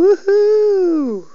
Woohoo!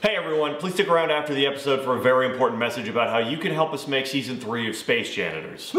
Hey everyone, please stick around after the episode for a very important message about how you can help us make season 3 of Space Janitors.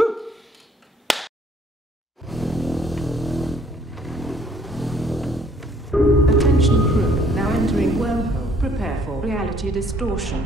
Attention crew, now entering wormhole. Prepare for reality distortion.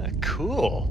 Ah, cool.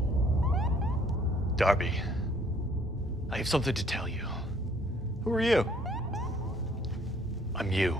Darby, I have something to tell you. Who are you? I'm you,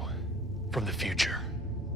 from the future.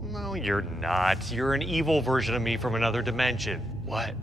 No, you're not. You're an evil version of me from another dimension. What?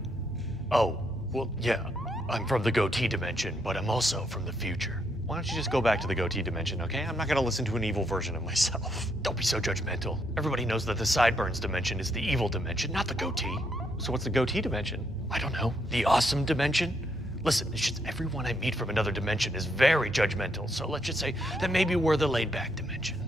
Oh, well, yeah, I'm from the goatee dimension, but I'm also from the future. Why don't you just go back to the goatee dimension, okay? I'm not gonna listen to an evil version of myself. Don't be so judgmental. Everybody knows that the sideburns dimension is the evil dimension, not the goatee. So what's the goatee dimension? I don't know. The awesome dimension? Listen, it's just everyone I meet from another dimension is very judgmental, so let's just say that maybe we're the laid back dimension.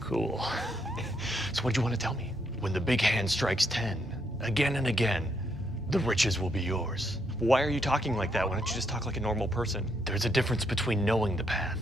Cool. So what do you want to tell me? When the big hand strikes 10, again and again, the riches will be yours. Why are you talking like that? Why don't you just talk like a normal person? There's a difference between knowing the path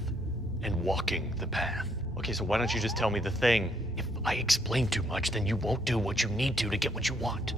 and walking the path. Okay, so why don't you just tell me the thing? If I explain too much, then you won't do what you need to to get what you want.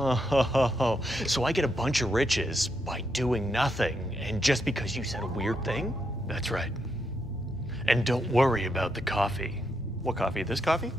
Oh, so I get a bunch of riches by doing nothing, and just because you said a weird thing? That's right. And don't worry about the coffee. What coffee? This coffee?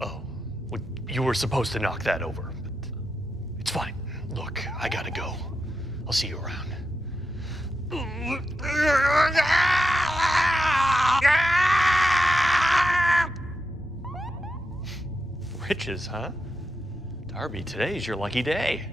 Oh, well, you were supposed to knock that over, but it's fine. Look, I gotta go. I'll see you around. Riches, huh? Darby, today's your lucky day.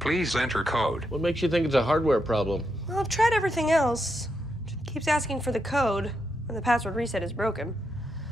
Please enter code. What makes you think it's a hardware problem? Well, I've tried everything else. It keeps asking for the code when the password reset is broken.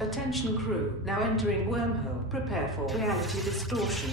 Attention crew, now entering wormhole. Prepare for reality distortion.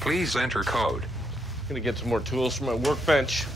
Please enter code. I'm Gonna get some more tools for my workbench.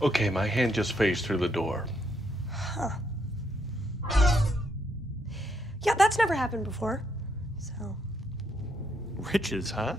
Okay, my hand just phased through the door. Huh. Yeah, that's never happened before. So, Riches, huh?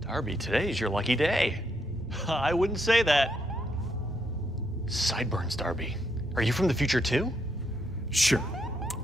Darby, today's your lucky day. I wouldn't say that. Sideburns, Darby. Are you from the future too? Sure.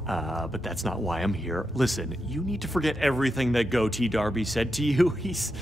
Uh, but that's not why I'm here. Listen, you need to forget everything that Goatee Darby said to you. He's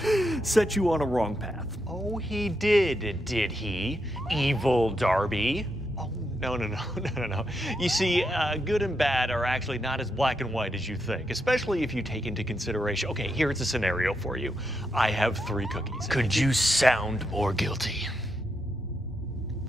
set you on a wrong path. Oh, he did, did he? Evil Darby. Oh, no, no, no, no, no, no. You see, uh, good and bad are actually not as black and white as you think, especially if you take into consideration. Okay, here's a scenario for you I have three cookies. Could you sound more guilty?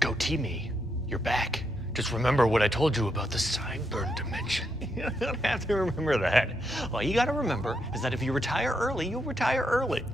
Goatee me. You're back. Just remember what I told you about the sideburn dimension. You don't have to remember that. All you gotta remember is that if you retire early, you'll retire early.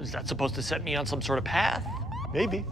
Is that supposed to set me on some sort of path? Maybe.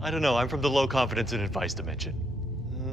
I don't know. I'm from the low confidence and advice dimension.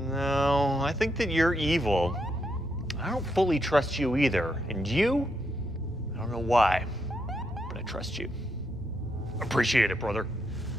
No, I think that you're evil. I don't fully trust you either. And you? I don't know why, but I trust you. Appreciate it, brother.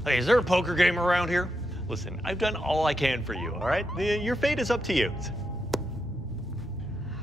Hey, is there a poker game around here? Listen, I've done all I can for you, all right? Your fate is up to you.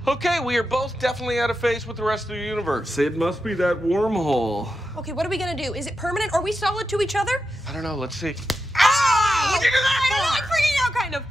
Okay, we are both definitely out of phase with the rest of the universe. It must be that wormhole. okay, what are we gonna do? Is it permanent? Are we solid to each other? I don't know, let's see. Ah! What'd you do that I'm freaking out, kind of.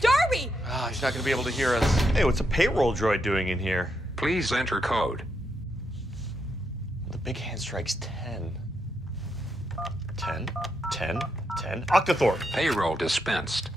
Darby! Ah, he's not gonna be able to hear us. Hey, what's a payroll droid doing in here? Please enter code. The big hand strikes 10. 10, 10, 10. Octothorpe. Payroll dispensed.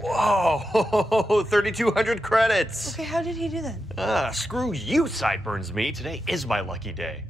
Whoa, 3,200 credits. Okay, how did he do that? Ah, screw you, Sideburns me. Today is my lucky day.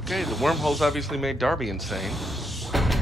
Okay, the wormhole's obviously made Darby insane.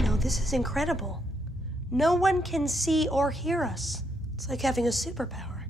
No, this is incredible. No one can see or hear us. It's like having a superpower.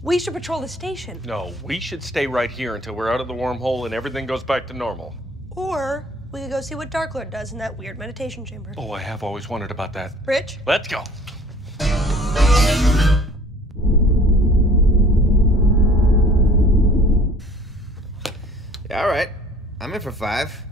We should patrol the station. No, we should stay right here until we're out of the wormhole and everything goes back to normal. Or we could go see what Dark Lord does in that weird meditation chamber. Oh, I have always wondered about that. Rich? Let's go. Yeah, all right. I'm in for five.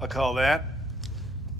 I'll call that.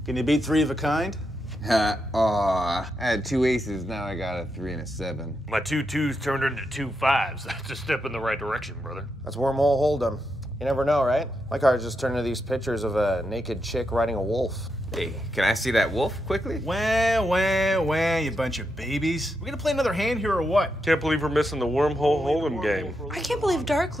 Can you beat three of a kind? Aw, I had two aces, now I got a three and a seven. My two twos turned into two fives. That's a step in the right direction, brother. That's wormhole hold'em. You never know, right? My card just turned into these pictures of a naked chick riding a wolf. Hey, can I see that wolf quickly? Wah, wah, wah, you bunch of babies. We gonna play another hand here or what? Can't believe we're missing the wormhole hold'em game. I can't believe Dark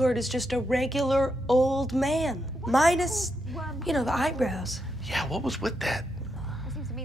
Lord is just a regular old man. Minus, you know, the eyebrows. Yeah, what was with that?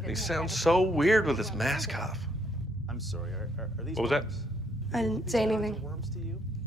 He sounds so weird with his mask off. I'm sorry, are, are, are these What was that? I didn't say anything.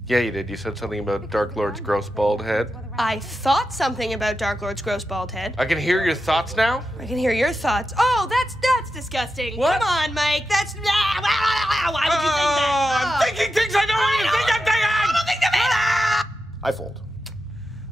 Worms to you? Yeah, you did. You said something about Dark Lord's gross bald head. I thought something about Dark Lord's gross bald head. I can hear your thoughts now. I can hear your thoughts. Oh, that's that's disgusting. What? Come on, Mike. That's ah, ah, ah, why would you think that? Oh, I'm oh. thinking things I don't want to think I'm thinking. I don't think that. I fold.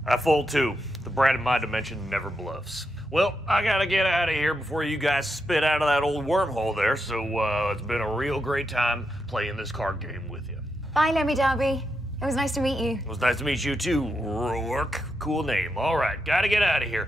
I fold too. The Brad in my dimension never bluffs. Well, I gotta get out of here before you guys spit out of that old wormhole there. So uh, it's been a real great time playing this card game with you. Bye, Lemmy Darby. It was nice to meet you. It was nice to meet you too, Roarke. Cool name. All right, gotta get out of here.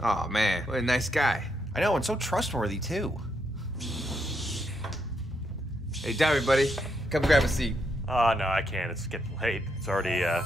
Oh man, what a nice guy. I know, and so trustworthy too. Hey, Darby, buddy, come grab a seat. Oh, no, I can't. It's getting late. It's already, uh,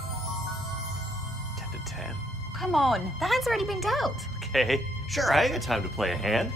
10 to 10. Come on, the hand's already been dealt. Okay, sure, I ain't got time to play a hand.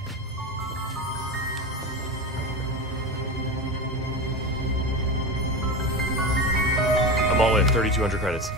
I'm all in. 3,200 credits.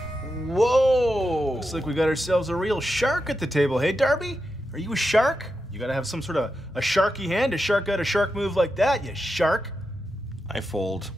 Whoa! Looks like we got ourselves a real shark at the table. Hey, Darby, are you a shark? You gotta have some sort of a sharky hand to shark out a shark move like that, you shark. I fold.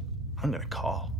I'm gonna call.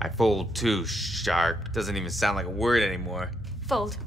I fold too, shark. Doesn't even sound like a word anymore. Fold.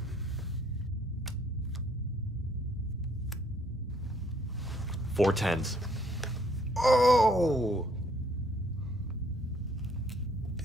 Four tens. Oh!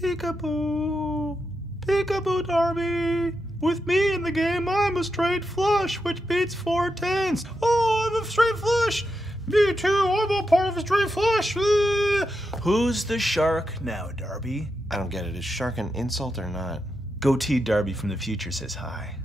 Peekaboo! Peekaboo, Darby! With me in the game, I'm a straight flush, which beats four tens. Oh, I'm a straight flush! Me too, I'm a part of a straight flush! Uh, Who's the shark now, Darby? I don't get it. Is shark an insult or not? Goatee Darby from the future says hi.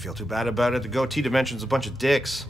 feel too bad about it. The goatee dimension's a bunch of dicks.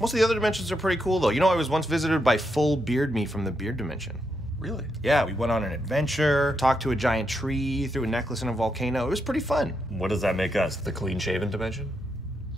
Most of the other dimensions are pretty cool, though. You know, I was once visited by full beard me from the beard dimension. Really? Yeah, we went on an adventure, talked to a giant tree, threw a necklace in a volcano. It was pretty fun. What does that make us? The clean shaven dimension?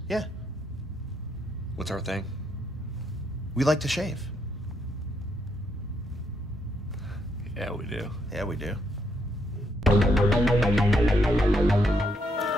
Yeah, What's our thing? we like to shave. Yeah, we do. Yeah, we do.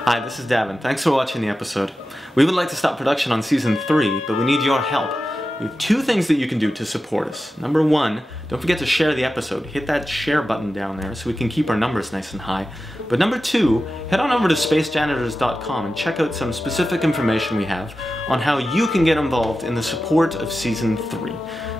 Hi, this is Davin. Thanks for watching the episode. We would like to start production on season 3, but we need your help. We have two things that you can do to support us. Number one, don't forget to share the episode. Hit that share button down there so we can keep our numbers nice and high. But number two, head on over to spacejanitors.com and check out some specific information we have on how you can get involved in the support of season 3.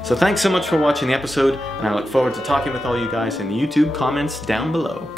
So thanks so much for watching the episode, and I look forward to talking with all you guys in the YouTube comments down below.